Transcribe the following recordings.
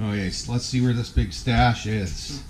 Oh yes. Let's see where this big stash is.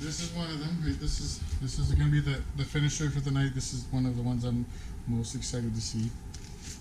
This is one of them. This is this is going to be the, the finisher for the night. This is one of the ones I'm most excited to see.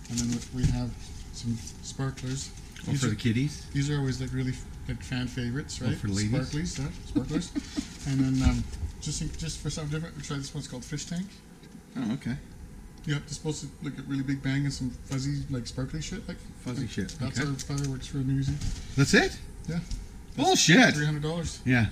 And then we have some sparklers. Oh, These for are- the kiddies. These are always like really like fan favorites, right? Oh, for ladies? Sparklies, yeah, sparklers. and then um, just in, just for something different, we tried this one's called Fish Tank. Oh okay. Yep, it's supposed to look at really big bang and some fuzzy like sparkly shit. Like Fuzzy shit. that's Okay. our fireworks for New Year's Eve. That's it. Yeah. Bullshit. Three hundred dollars. Yeah.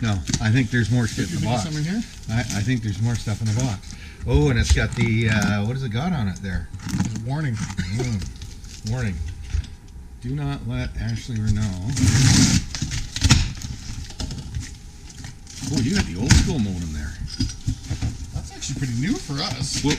No, I think there's more shit in the box. something here? I, I think there's more stuff in the box. Oh, and it's got the uh, what has it got on it there? A warning. Mm. Warning. Do not let Ashley know. Oh, you got the old school modem there. That's actually pretty new for us. Well,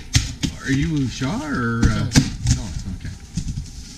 are you Shaw or? Uh, Yes. oh, okay.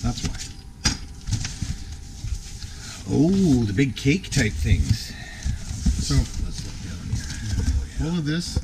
That's why. Oh, the big cake type things. So Let's look down here. all of this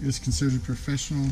is considered professional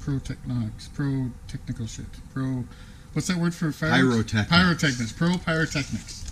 pro technics, pro technical shit. Pro, what's that word for fireworks? Pyrotechnics. Pyrotechnics. Pro pyrotechnics.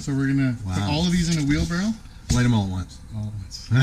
So we're gonna put all of these in a wheelbarrow. Light them all at once. All at once. So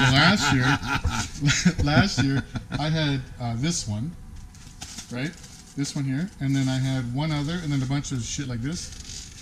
last year, last year I had uh, this one, right? This one here, and then I had one other, and then a bunch of shit like this,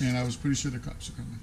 and I was pretty sure the cops were coming.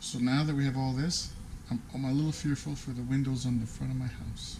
So now that we have all this, I'm, I'm a little fearful for the windows on the front of my house,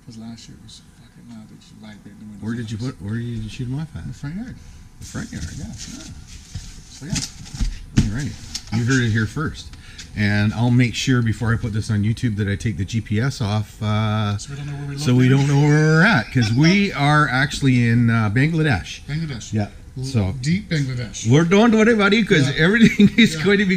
because last year it was fucking loud. They just vibrated the windows. Where did you house. put? Where did you shoot them off at? In the front yard? The front yard. Yeah. yeah. So yeah. All right. You heard it here first. And I'll make sure before I put this on YouTube that I take the GPS off uh, So we don't know where we so we don't know where we're at because we are actually in uh, Bangladesh. Bangladesh. Yeah. So Deep Bangladesh. we're don't worry about it because Yeah. everything is Yeah. going to be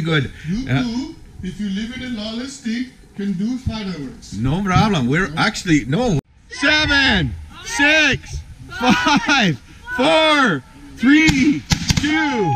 good. You Yeah. too, if you live in a lawless state, can do fireworks. No problem. We're actually no. Seven, six, five, four, three, two,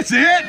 That's it.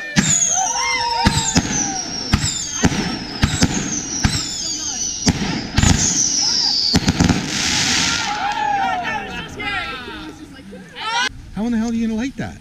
How in the hell are you gonna light that?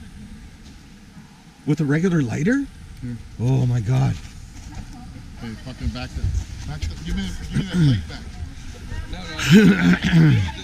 With a regular lighter? Yeah. Oh my god. Hey, fucking back back give me, give me that light back.